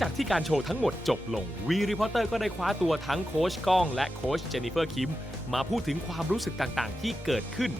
จากที่การโชว์ทั้งหมดจบลงวีรีพอร์เตอร์ก็ได้คว้าตัวทั้งโค้ชก้องและโค้ชเจนนิเฟอร์คิม มาพูดถึงความรู้สึกต่างๆ ที่เกิดขึ้น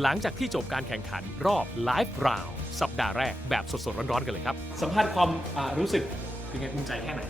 หลังจากที่จบการแข่งขันรอบไลฟ์ราวสัปดาห์แรกแบบสดๆ ร้อนๆ กันเลยครับ สัมภาษณ์ความรู้สึกเป็นไงภูมิใจแค่ไหน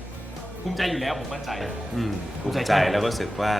ภูมิใจอยู่แล้วผมมั่นใจ อืมภูภูมิมิใจใจแล้วก็รู้สึกว่า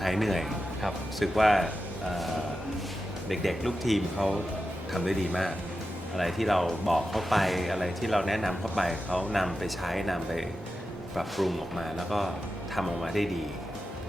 หายเหนื่อยครับรู้สึกว่าเอ่อเด็กๆ ลูกทีมเขาทำได้ดีมาก อะไรที่เราบอกเข้าไปอะไรที่เราแนะนำเข้าไปเขานำไปใช้นำไปปรับปรุงออกมา แล้วก็ทำออกมาได้ดี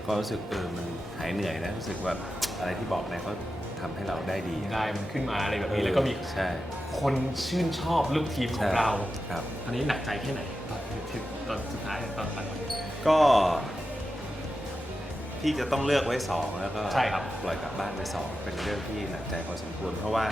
ก็รู้สึกเออมันหายเหนื่อยนะรู้สึกว่าอะไรที่บอกไปเขาทำให้เราได้ดีได้มันขึ้นมาอะไรแบบนี้ แล้วก็มีใช่คนชื่นชอบลูกทีมของเรา ครับ อันนี้หนักใจแค่ไหนตอนตอนสุดท้ายตอนตัดก็ ที่จะต้องเลือกไว้สองแล้วก็ใช่ครับ ปล่อยกลับบ้านไปสองเป็นเรื่องที่หนักใจพอสมควร เพราะว่า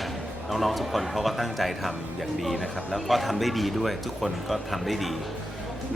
น้องๆทุกคนเขาก็ตั้งใจทำอย่างดีนะครับ แล้วก็ทำได้ดีด้วย ทุกคนก็ทำได้ดี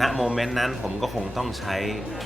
ณโมเมนต์นั้นผมก็คงต้องใช้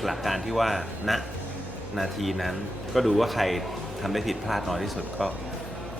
หลักการที่ว่าณนาทีนั้น ก็ดูว่าใครทำได้ผิดพลาดน้อยที่สุดก็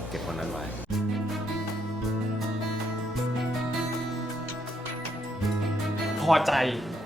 เก็บคนนั้นไว้ พอใจ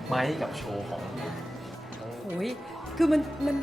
ไหมกับโชว์ของทั้งโอ้ย คือมันมัน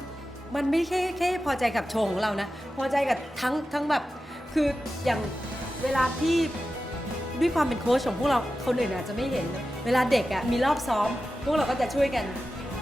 มันไม่แค่แค่พอใจกับโชว์ของเรานะ พอใจกับทั้งทั้งแบบคืออย่างเวลาที่ด้วยความเป็นโค้ชของพวกเราคนอื่นอาจจะไม่เห็นนะเวลาเด็กอะมีรอบซ้อม พวกเราก็จะช่วยกัน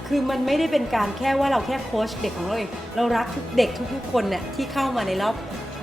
คือมันไม่ได้เป็นการแค่ว่าเราแค่โค้ชเด็กของเราเองเรารักทุกเด็กทุกๆคนเนี่ยที่เข้ามาในรอบ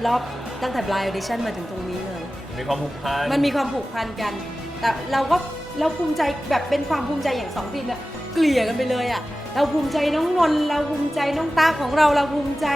รอบตั้งแต่ปลายออดิชั่นมาถึงตรงนี้เลย มีความผูกพันมันมีความผูกพันกัน แต่เราก็เราภูมิใจแบบเป็นความภูมิใจอย่างสองทีมเนี่ยเกลี่ยกันไปเลยอะ่ะ เราภูมิใจน้องนนท์เราภูมิใจน้องตาของเราเราภูมิใจ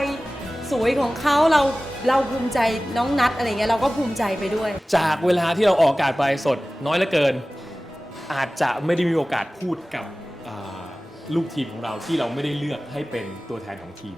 สวยของเขาเราเราภูมิใจน้องนัดอะไรเงี้ยเราก็ภูมิใจไปด้วย จากเวลาที่เราออกอากาศไปสดน้อยเหลือเกิน อาจจะไม่ได้มีโอกาสพูดกับอ่าลูกทีมของเราที่เราไม่ได้เลือกให้เป็นตัวแทนของทีม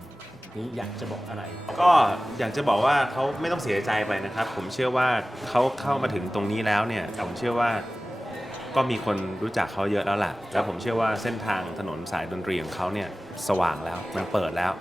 นี้อยากจะบอกอะไร ก็อยากจะบอกว่าเขาไม่ต้องเสียใจไปนะครับ ผมเชื่อว่าเขาเข้ามาถึงตรงนี้แล้วเนี่ยผมเชื่อว่า ก็มีคนรู้จักเขาเยอะแล้วล่ะ แล้วผมเชื่อว่าเส้นทางถนนสายดนตรีของเขาเนี่ยสว่างแล้วมันเปิดแล้ว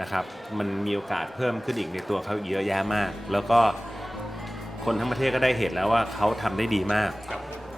นะครับมันมีโอกาสเพิ่มขึ้นอีกในตัวเขาเยอะแยะมาก แล้วก็คนทั้งประเทศก็ได้เห็นแล้วว่าเขาทำได้ดีมาก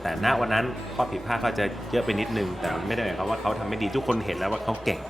แต่ณวันนั้นข้อผิดพลาดเขาจะเยอะไปนิดนึง แต่ไม่ได้หมายความว่าเขาทำไม่ดีทุกคนเห็นแล้วว่าเขาเก่ง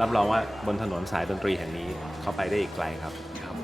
รับรองว่าบนถนนสายดนตรีแห่งนี้เขาไปได้อีกไกลครับครับ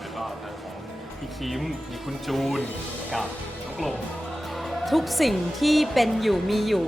แล้วก็ทางของพี่คิมมีคุณจูนกับน้องกลม ทุกสิ่งที่เป็นอยู่มีอยู่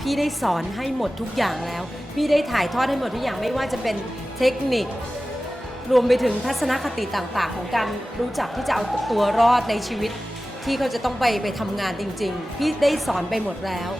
พี่ได้สอนให้หมดทุกอย่างแล้ว พี่ได้ถ่ายทอดให้หมดทุกอย่างไม่ว่าจะเป็นเทคนิค รวมไปถึงทัศนคติต่างๆ ของการรู้จักที่จะเอาตัวรอดในชีวิตที่เขาจะต้องไปไปทำงานจริง ๆ พี่ได้สอนไปหมดแล้ว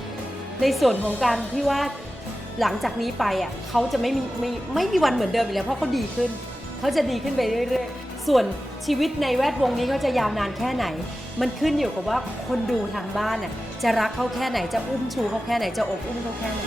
ในส่วนของการที่ว่าหลังจากนี้ไปอะเขาจะไม่มีไม่ไม่มีวันเหมือนเดิมอีกแล้วเพราะเขาดีขึ้น เขาจะดีขึ้นไปเรื่อย ๆ ส่วนชีวิตในแวดวงนี้เขาจะยาวนานแค่ไหน มันขึ้นอยู่กับว่าคนดูทางบ้านน่ะจะรักเขาแค่ไหนจะอุ้มชูเขาแค่ไหนจะอบอุ้มเขาแค่ไหน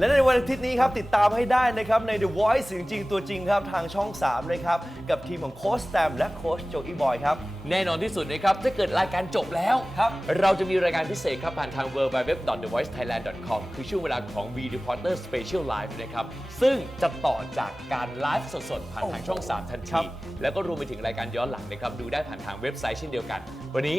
และในวันอาทิตย์นี้ครับติดตามให้ได้นะครับใน The Voice เสียงจริงตัวจริงครับทางช่อง3นะครับกับทีมของโค้ชแตมและโค้ชโจอีบอยครับ แน่นอนที่สุดนะครับ ถ้าเกิดรายการจบแล้ว ครับ เราจะมีรายการพิเศษครับ ผ่านทาง w w w t h e v o i c e t h a i l a n d c o m คือช่วงเวลาของ V Reporter Special Live นะครับ ซึ่งจะต่อจากการไลฟ์สดๆ ผ่านทางช่อง 3 ทันครัทีบ แล้วก็รวมไปถึงรายการย้อนหลังนะครับ ดูได้ผ่านทางเว็บไซต์เช่นเดียวกัน วันนี้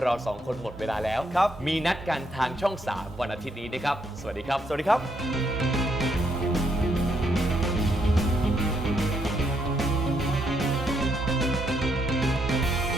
เราสองคนหมดเวลาแล้ว ครับ มีนัดกันทางช่อง 3 วันอาทิตย์นี้นะครับ สวัสดีครับ สวัสดีครับ